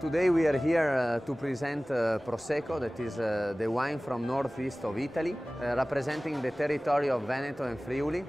Today we are here uh, to present uh, Prosecco, that is uh, the wine from northeast of Italy, uh, representing the territory of Veneto and Friuli.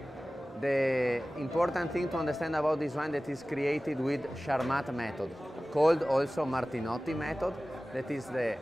The important thing to understand about this wine that is created with Charmat method, called also Martinotti method, that is the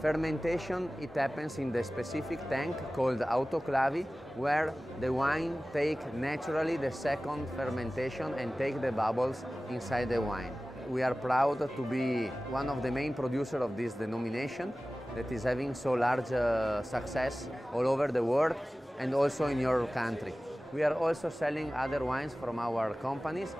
fermentation, it happens in the specific tank called autoclavi, where the wine take naturally the second fermentation and take the bubbles inside the wine. We are proud to be one of the main producers of this denomination that is having so large uh, success all over the world and also in your country. We are also selling other wines from our companies,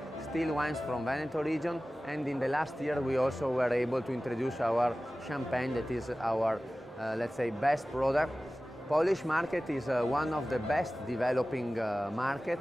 still wines from Veneto region, and in the last year we also were able to introduce our champagne that is our, uh, let's say, best product. Polish market is uh, one of the best developing uh, market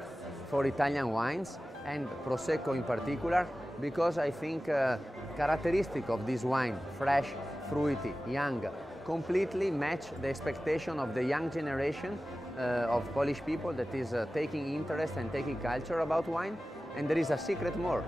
for Italian wines and Prosecco in particular because I think uh, characteristic of this wine, fresh, fruity, young, completely match the expectation of the young generation uh, of Polish people that is uh, taking interest and taking culture about wine. And there is a secret more.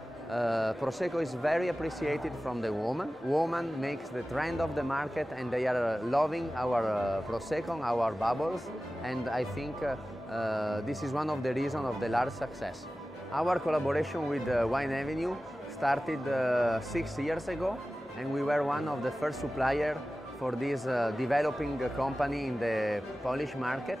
Uh, Prosecco is very appreciated from the woman. Woman makes the trend of the market and they are uh, loving our uh, Prosecco, our bubbles. And I think uh, uh, this is one of the reasons of the large success. Our collaboration with uh, Wine Avenue started uh, six years ago and we were one of the first suppliers for this uh, developing company in the Polish market.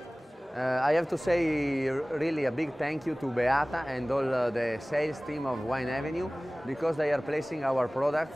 Uh, I have to say really a big thank you to Beata and all uh, the sales team of Wine Avenue because they are placing our product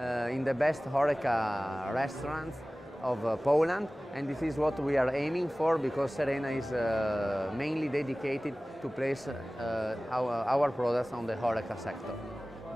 uh, in the best Horeca restaurants of uh, Poland and this is what we are aiming for because Serena is uh, mainly dedicated to place uh, our, our products on the Horeca sector.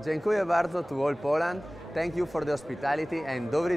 Dziękuję bardzo to all Poland. Thank you for the hospitality and do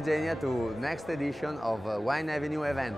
to next edition of uh, Wine Avenue event.